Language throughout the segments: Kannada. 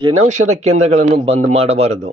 ಜನೌಷಧ ಕೇಂದ್ರಗಳನ್ನು ಬಂದ್ ಮಾಡಬಾರದು.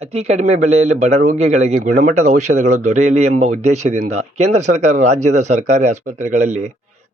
ಅತಿ ಕಡಿಮೆ ಬೆಲೆಯಲ್ಲಿ ಬಡ ರೋಗಿಗಳಿಗೆ ಗುಣಮಟ್ಟದ ಔಷಧಗಳು ದೊರೆಯಲಿ ಎಂಬ ಉದ್ದೇಶದಿಂದ ಕೇಂದ್ರ ಸರ್ಕಾರ ರಾಜ್ಯದ ಸರ್ಕಾರಿ ಆಸ್ಪತ್ರೆಗಳಲ್ಲಿ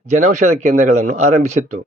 ಜನೌಷಧ ಕೇಂದ್ರಗಳನ್ನು ಆರಂಭಿಸಿತ್ತು.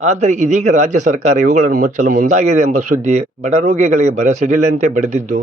ಆದರೆ ಇದೀಗ ರಾಜ್ಯ ಸರ್ಕಾರ ಇವುಗಳನ್ನು ಮುಚ್ಚಲು ಮುಂದಾಗಿದೆ ಎಂಬ ಸುದ್ದಿ ಬಡ ರೋಗಿಗಳಿಗೆ ಬರಸಿಡಿಲಂತೆ ಬಡಿದಿದ್ದು,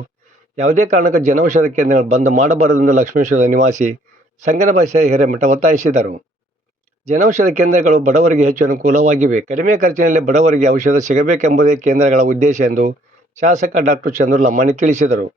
ಯಾವುದೇ ಕಾರಣಕ್ಕೂ ಜನೌಷಧ ಕೇಂದ್ರಗಳು ಬಂದ್ ಮಾಡಬಾರದೆಂದು ಲಕ್ಷ್ಮೇಶ್ವರ ನಿವಾಸಿ ಸಂಗನಬಾಯಿ ಹಿರೇಮಠ ಒತ್ತಾಯಿಸಿದರು. ಜನೌಷಧ ಕೇಂದ್ರಗಳು ಬಡವರಿಗೆ ಹೆಚ್ಚು ಅನುಕೂಲವಾಗಿವೆ. ಕಡಿಮೆ ಖರ್ಚಿನಲ್ಲಿ ಬಡವರಿಗೆ ಔಷಧ ಸಿಗಬೇಕೆಂಬುದೇ ಕೇಂದ್ರಗಳ ಉದ್ದೇಶ ಎಂದು ಶಾಸಕ ಡಾಕ್ಟರ್ ಚಂದ್ರು ಲಮ್ಮಣಿ ತಿಳಿಸಿದರು.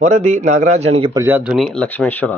ವರದಿ ನಾಗರಾಜ್ ಹಣಿಗೆ ಪ್ರಜಾಧ್ವನಿ ಲಕ್ಷ್ಮೇಶ್ವರ.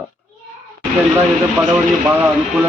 ಕೇಂದ್ರ ಬಡವರಿಗೆ ಭಾಳ ಅನುಕೂಲ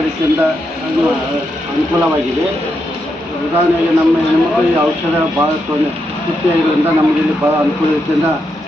ಅನುಕೂಲವಾಗಿದೆ. ಉದಾಹರಣೆಗೆ ನಮ್ಮ ಹೆಣ್ಮಕ್ಳಿಗೆ ಔಷಧ ಭಾಳ ತೊಂದರೆ ನಮಗೆ ಇಲ್ಲಿ ಭಾಳ ಅನುಕೂಲ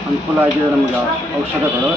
ಅನುಕೂಲ ಆಗಿದೆ ನಮಗೆ ಔಷಧಗಳು.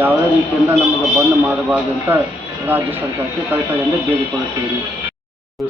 ಯಾವುದೇ ರೀತಿಯಿಂದ ನಮಗೆ ಬಂದ್ ಮಾಡಬಾರ್ದು ಅಂತ ರಾಜ್ಯ ಸರ್ಕಾರಕ್ಕೆ ಕಳಕಳಿಯಿಂದ ಬೇಡಿಕೊಳ್ಳುತ್ತೇನೆ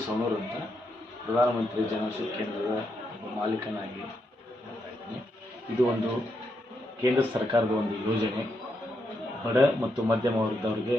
ಸೋನೂರು ಅಂತ ಪ್ರಧಾನಮಂತ್ರಿ ಜನೌಷಧಿ ಕೇಂದ್ರದ ಮಾಲೀಕನಾಗಿ ಇದು ಒಂದು ಕೇಂದ್ರ ಸರ್ಕಾರದ ಒಂದು ಯೋಜನೆ. ಬಡ ಮತ್ತು ಮಧ್ಯಮ ವರ್ಗದವರಿಗೆ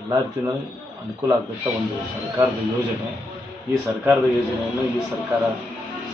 ಎಲ್ಲ ರೀತಿಯೂ ಅನುಕೂಲ ಆಗುವಂಥ ಒಂದು ಸರ್ಕಾರದ ಯೋಜನೆ. ಈ ಸರ್ಕಾರದ ಯೋಜನೆಯನ್ನು ಈ ಸರ್ಕಾರ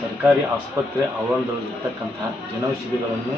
ಸರ್ಕಾರಿ ಆಸ್ಪತ್ರೆ ಆವರಣದಲ್ಲಿರ್ತಕ್ಕಂಥ ಜನೌಷಧಿಗಳನ್ನು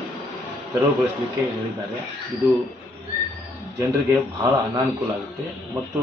ತೆರವುಗೊಳಿಸಲಿಕ್ಕೆ ಹೇಳಿದ್ದಾರೆ. ಇದು ಜನರಿಗೆ ಬಹಳ ಅನಾನುಕೂಲ ಆಗುತ್ತೆ. ಮತ್ತು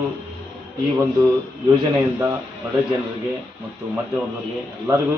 ಈ ಒಂದು ಯೋಜನೆಯಿಂದ ಬಡ ಜನರಿಗೆ ಮತ್ತು ಮಧ್ಯವರ್ಗರಿಗೆ ಎಲ್ಲರಿಗೂ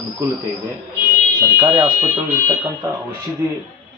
ಅನುಕೂಲತೆ ಇದೆ. ಸರ್ಕಾರಿ ಆಸ್ಪತ್ರೆಗಳಿರ್ತಕ್ಕಂಥ ಔಷಧಿ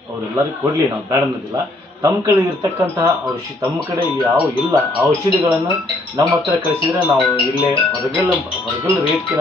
ಅವರೆಲ್ಲರಿಗೂ ಕೊಡಲಿ, ನಾವು ಬೇಡ ಅನ್ನೋದಿಲ್ಲ. ತಮ್ಮ ಕಡೆ ಇರ್ತಕ್ಕಂತಹ ಔಷಧಿ, ತಮ್ಮ ಕಡೆ ಯಾವ ಇಲ್ಲ, ಆ ಔಷಧಿಗಳನ್ನು ನಮ್ಮ ಹತ್ರ ಕಳಿಸಿದರೆ ನಾವು ಇಲ್ಲೇ ಹೊರಗಲ್ಲ ಹೊರಗಲ್ಲ ರೇಟ್ಗೆ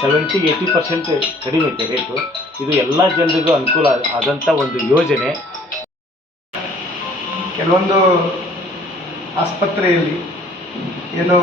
ಸೆವೆಂಟಿ ಏಯ್ಟಿ ಪರ್ಸೆಂಟ್ ಕಡಿಮೆ ಐತೆ ರೇಟು. ಇದು ಎಲ್ಲ ಜನರಿಗೂ ಅನುಕೂಲ ಆದಂಥ ಒಂದು ಯೋಜನೆ. ಕೆಲವೊಂದು ಆಸ್ಪತ್ರೆಯಲ್ಲಿ ಏನೋ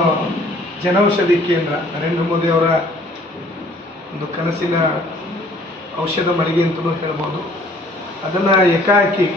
ಜನೌಷಧಿ ಕೇಂದ್ರ, ನರೇಂದ್ರ ಮೋದಿ ಅವರ ಒಂದು ಕನಸಿನ ಔಷಧ ಮಳಿಗೆ ಅಂತಲೂ ಹೇಳ್ಬೋದು. ಅದನ್ನು ಏಕಾಏಕಿ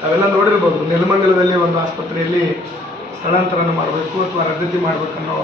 ನಾವೆಲ್ಲ ನೋಡಿರ್ಬೋದು, ನೆಲಮಂಗಲದಲ್ಲಿ ಒಂದು ಆಸ್ಪತ್ರೆಯಲ್ಲಿ ಸ್ಥಳಾಂತರನ ಮಾಡಬೇಕು ಅಥವಾ ರದ್ದತಿ ಮಾಡಬೇಕನ್ನೋ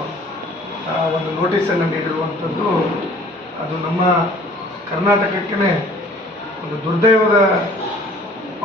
ಒಂದು ನೋಟಿಸನ್ನು ನೀಡಿರುವಂಥದ್ದು ಅದು ನಮ್ಮ ಕರ್ನಾಟಕಕ್ಕೆ ಒಂದು ದುರ್ದೈವದ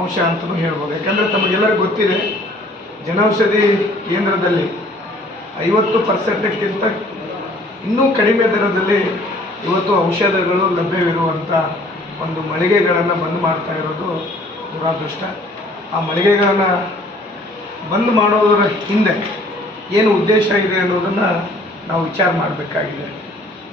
ಅಂಶ ಅಂತಲೂ ಹೇಳ್ಬೋದು. ಯಾಕಂದರೆ ತಮಗೆಲ್ಲರಿಗೂ ಗೊತ್ತಿದೆ, ಜನೌಷಧಿ ಕೇಂದ್ರದಲ್ಲಿ ಐವತ್ತು ಪರ್ಸೆಂಟಕ್ಕಿಂತ ಇನ್ನೂ ಕಡಿಮೆ ದರದಲ್ಲಿ ಇವತ್ತು ಔಷಧಗಳು ಲಭ್ಯವಿರುವಂಥ ಒಂದು ಮಳಿಗೆಗಳನ್ನು ಬಂದ್ ಮಾಡ್ತಾ ಇರೋದು ದುರಾದೃಷ್ಟ. ಆ ಮಳಿಗೆಗಳನ್ನು ಬಂದ್ ಮಾಡೋದರ ಹಿಂದೆ ಏನು ಉದ್ದೇಶ ಇದೆ ಅನ್ನೋದನ್ನು ನಾವು ವಿಚಾರ ಮಾಡಬೇಕಾಗಿದೆ.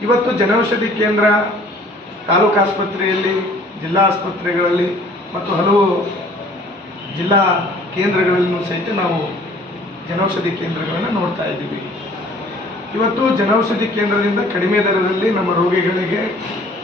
ಇವತ್ತು ಜನೌಷಧಿ ಕೇಂದ್ರ ತಾಲೂಕು ಆಸ್ಪತ್ರೆಯಲ್ಲಿ, ಜಿಲ್ಲಾ ಆಸ್ಪತ್ರೆಗಳಲ್ಲಿ ಮತ್ತು ಹಲವು ಜಿಲ್ಲಾ ಕೇಂದ್ರಗಳಲ್ಲೂ ಸಹಿತ ನಾವು ಜನೌಷಧಿ ಕೇಂದ್ರಗಳನ್ನು ನೋಡ್ತಾ ಇದ್ದೀವಿ. ಇವತ್ತು ಜನೌಷಧಿ ಕೇಂದ್ರದಿಂದ ಕಡಿಮೆ ದರದಲ್ಲಿ ನಮ್ಮ ರೋಗಿಗಳಿಗೆ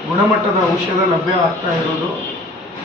ಗುಣಮಟ್ಟದ ಔಷಧ ಲಭ್ಯ ಆಗ್ತಾ ಇರೋದು,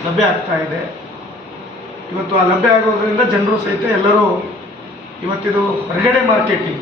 ಲಭ್ಯ ಆಗ್ತಾ ಇದೆ. ಇವತ್ತು ಆ ಲಭ್ಯ ಆಗೋದ್ರಿಂದ ಜನರು ಸಹಿತ ಎಲ್ಲರೂ ಇವತ್ತಿದು ಹೊರಗಡೆ ಮಾರ್ಕೆಟಿಂಗ್,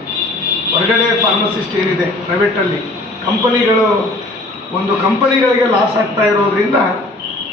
ಹೊರಗಡೆ ಫಾರ್ಮಸಿಸ್ಟ್ ಏನಿದೆ ಪ್ರೈವೇಟಲ್ಲಿ ಕಂಪನಿಗಳು ಒಂದು ಕಂಪನಿಗಳಿಗೆ ಲಾಸ್ ಆಗ್ತಾ ಇರೋದ್ರಿಂದ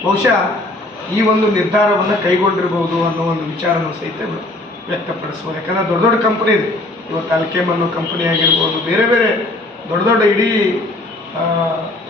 ಬಹುಶಃ ಈ ಒಂದು ನಿರ್ಧಾರವನ್ನು ಕೈಗೊಂಡಿರ್ಬೋದು ಅನ್ನೋ ಒಂದು ವಿಚಾರವನ್ನು ಸಹಿತ ವ್ಯಕ್ತಪಡಿಸ್ಬೋದು. ಯಾಕಂದರೆ ದೊಡ್ಡ ದೊಡ್ಡ ಕಂಪನಿ ಇದೆ. ಇವತ್ತು ಅಲ್ಕೆಮ್ ಅನ್ನೋ ಕಂಪನಿ ಆಗಿರ್ಬೋದು, ಬೇರೆ ಬೇರೆ ದೊಡ್ಡ ದೊಡ್ಡ ಇಡೀ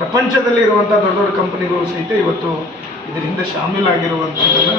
ಪ್ರಪಂಚದಲ್ಲಿ ಇರುವಂಥ ದೊಡ್ಡ ದೊಡ್ಡ ಕಂಪನಿಗಳು ಸಹಿತ ಇವತ್ತು ಇದರಿಂದ ಶಾಮೀಲಾಗಿರುವಂಥದ್ದನ್ನು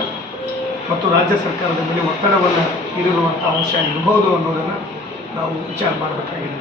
ಮತ್ತು ರಾಜ್ಯ ಸರ್ಕಾರದ ಮೇಲೆ ಒತ್ತಡವನ್ನು ಇರುವಂಥ ಅಂಶ ಇರಬಹುದು ಅನ್ನೋದನ್ನು ನಾವು ವಿಚಾರ ಮಾಡಬೇಕಾಗಿದೆ.